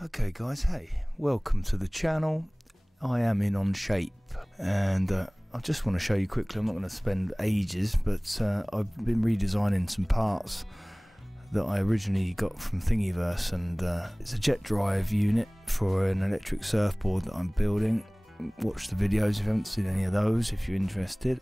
Okay guys, hey, welcome to the channel. I am in Onshape and uh, I just want to show you quickly, I'm not going to spend ages, but uh, I've been redesigning some parts that I originally got from Thingiverse and uh, it's a jet drive unit for an electric surfboard that I'm building. Watch the videos if you haven't seen any of those if you're interested.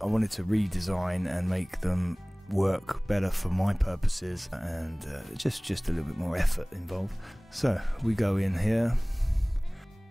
I wanted to redesign and make them work better for my purposes and uh, just just a little bit more effort involved. So we go in here.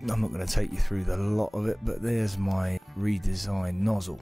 I'm not going to take you through the lot of it but there's my redesigned nozzle.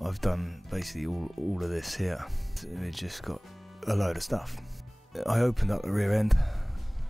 I've done basically all, all of this here. It just got a load of stuff. I opened up the rear end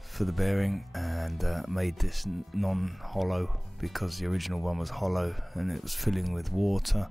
for the bearing and uh, made this non-hollow because the original one was hollow and it was filling with water.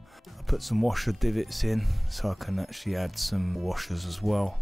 Put some washer divots in so I can actually add some washers as well.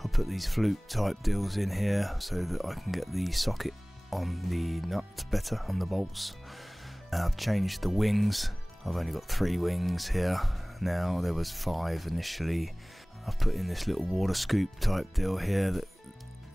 I'll put these flute type deals in here so that I can get the socket on the nut better on the bolts. I've changed the wings. I've only got three wings here now. There was five initially. I've put in this little water scoop type deal here that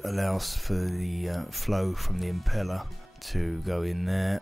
allows for the uh, flow from the impeller to go in there.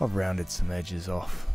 I've rounded some edges off.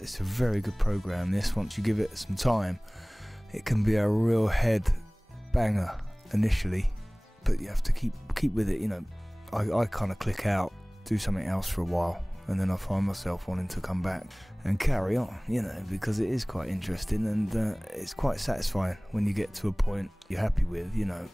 It's a very good program. This once you give it some time it can be a real head banger initially but you have to keep keep with it you know. I, I kind of click out do something else for a while and then I find myself wanting to come back and carry on, you know, because it is quite interesting and uh, it's quite satisfying when you get to a point you're happy with, you know,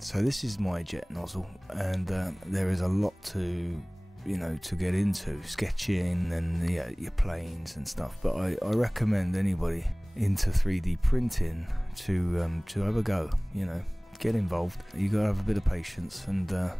so this is my jet nozzle and uh, there is a lot to you know to get into sketching and yeah, your planes and stuff but I, I recommend anybody into 3d printing to um, to have a go you know get involved. You gotta have a bit of patience and uh,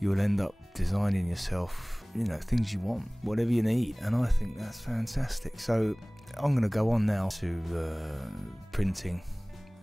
you'll end up designing yourself you know things you want whatever you need and I think that's fantastic. So I'm gonna go on now to uh, printing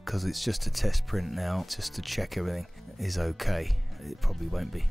because it's just a test print now just to check everything is okay. It probably won't be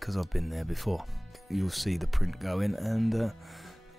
because I've been there before. You'll see the print going and uh,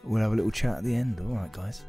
we'll have a little chat at the end. Alright guys.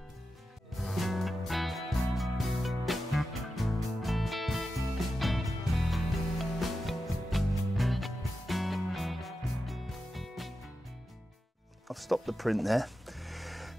I've stopped the print there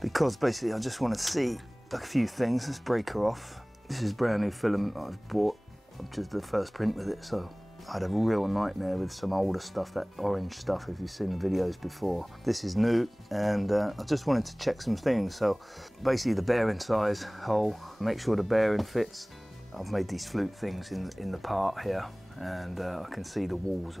because basically I just want to see a few things. Let's break her off. This is brand new filament I've bought, I'm just the first print with it, so I had a real nightmare with some older stuff, that orange stuff if you've seen the videos before. This is new and uh, I just wanted to check some things. So basically the bearing size hole, make sure the bearing fits. I've made these flute things in, in the part here and uh, I can see the walls a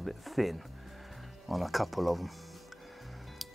bit thin on a couple of them.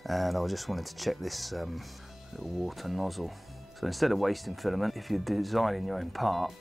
And I just wanted to check this um, little water nozzle so instead of wasting filament, if you're designing your own part,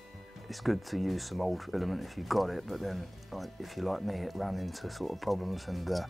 it's good to use some old filament if you've got it, but then like, if you're like me, it ran into sort of problems and uh,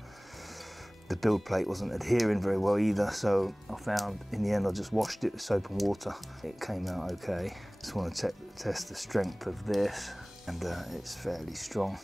the build plate wasn't adhering very well either, so I found in the end I just washed it with soap and water. It came out okay. Just want to test the strength of this and uh, it's fairly strong.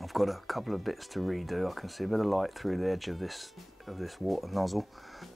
I've got a couple of bits to redo. I can see a bit of light through the edge of this of this water nozzle.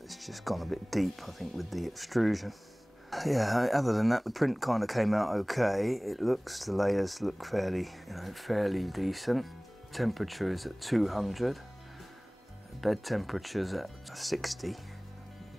It's just gone a bit deep, I think, with the extrusion. Yeah, other than that, the print kind of came out okay. It looks, the layers look fairly, you know, fairly decent. Temperature is at 200. Bed temperature's at 60,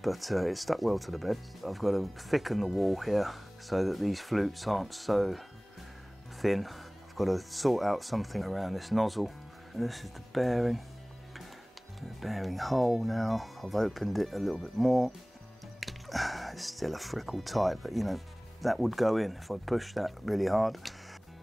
but uh, it stuck well to the bed. I've got to thicken the wall here so that these flutes aren't so thin. I've got to sort out something around this nozzle. And this is the bearing, the bearing hole now. I've opened it a little bit more still a frickle tight, but you know, that would go in if I push that really hard.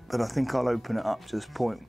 But I think I'll open it up just point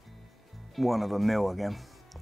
one of a mil again.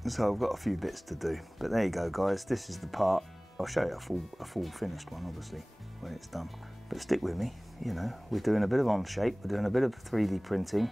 So I've got a few bits to do. But there you go guys, this is the part. I'll show you a full, a full finished one obviously when it's done. But stick with me, you know, we're doing a bit of Onshape, we're doing a bit of 3D printing,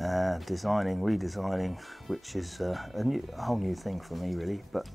uh, designing, redesigning, which is uh, a, new, a whole new thing for me really, but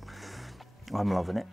I'm loving it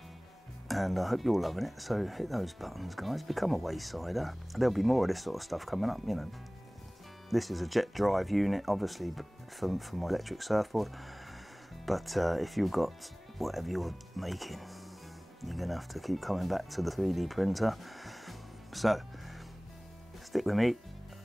and I hope you're loving it. So hit those buttons, guys. Become a waysider. There'll be more of this sort of stuff coming up. You know, this is a jet drive unit, obviously, for, for my electric surfboard. But uh, if you've got whatever you're making, you're going to have to keep coming back to the 3D printer. So stick with me.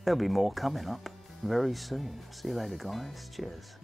There'll be more coming up very soon. See you later, guys. Cheers.